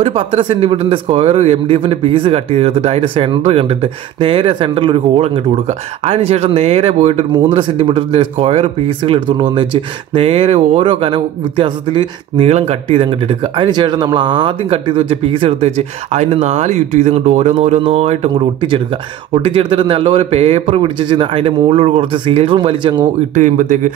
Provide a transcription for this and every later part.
ഒരു പത്തര സെന്റിമീറ്ററിന്റെ സ്ക്വയർ എം ഡി എഫിന്റെ പീസ് കട്ട് ചെയ്തെടുത്തിട്ട് അതിന്റെ സെന്റർ കണ്ടിട്ട് നേരെ സെന്ററിൽ ഒരു ഹോൾ അങ്ങോട്ട് കൊടുക്കുക. അതിനുശേഷം നേരെ പോയിട്ട് ഒരു മൂന്നര സെന്റിമീറ്ററിന്റെ സ്ക്വയർ പീസുകൾ എടുത്തുകൊണ്ട് വന്ന് വെച്ച് നേരെ ഓരോ കന വ്യത്യാസത്തിൽ നീളം കട്ട് ചെയ്ത് അങ്ങോട്ട് എടുക്കുക. അതിനുശേഷം നമ്മൾ ആദ്യം കട്ട് ചെയ്ത് വെച്ച പീസ് എടുത്ത് വെച്ച് അതിന് നാല് ചുറ്റും ഇതങ്ങോട്ട് ഓരോന്നോരോന്നായിട്ട് അങ്ങോട്ട് ഒട്ടിച്ചെടുക്കുക. ഒട്ടിച്ചെടുത്തിട്ട് നല്ലപോലെ പേപ്പർ പിടിച്ച് അതിന്റെ മുകളിലൂടെ കുറച്ച് സീലറും വലിച്ച് അങ്ങ് ഇട്ട് കഴിയുമ്പോഴത്തേക്ക്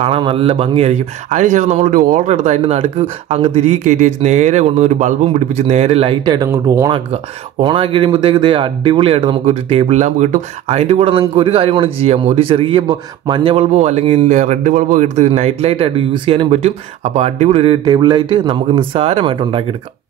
കാണാൻ നല്ല ഭംഗിയായിരിക്കും. അതിനുശേഷം നമ്മളൊരു ഓർഡർ എടുത്ത് അതിന്റെ നടുക്ക് അങ്ങ് തിരികെ കയറ്റി വെച്ച് നേരെ കൊണ്ടുവന്ന് ഒരു ബൾബും പിടിപ്പിച്ച് നേരെ ലൈറ്റായിട്ട് അങ്ങോട്ട് ഓണാക്കുക ഓണാക്കി കഴിയുമ്പോഴത്തേക്ക് ഇതേ അടിപൊളിയായിട്ട് നമുക്കൊരു ടേബിൾ ലാമ്പ് കിട്ടും. അതിന്റെ കൂടെ നിങ്ങൾക്ക് ഒരു കാര്യം കൂടെ ചെയ്യാം. ഒരു ചെറിയ മഞ്ഞ ബൾബോ അല്ലെങ്കിൽ റെഡ് ബൾബോ എടുത്ത് നൈറ്റ് ലൈറ്റായിട്ട് യൂസ് ചെയ്യാനും പറ്റും. അപ്പോൾ അടിപൊളി ഒരു ടേബിൾ ലൈറ്റ് നമുക്ക് നിസ്സാരമായിട്ട് ഉണ്ടാക്കിയെടുക്കാം.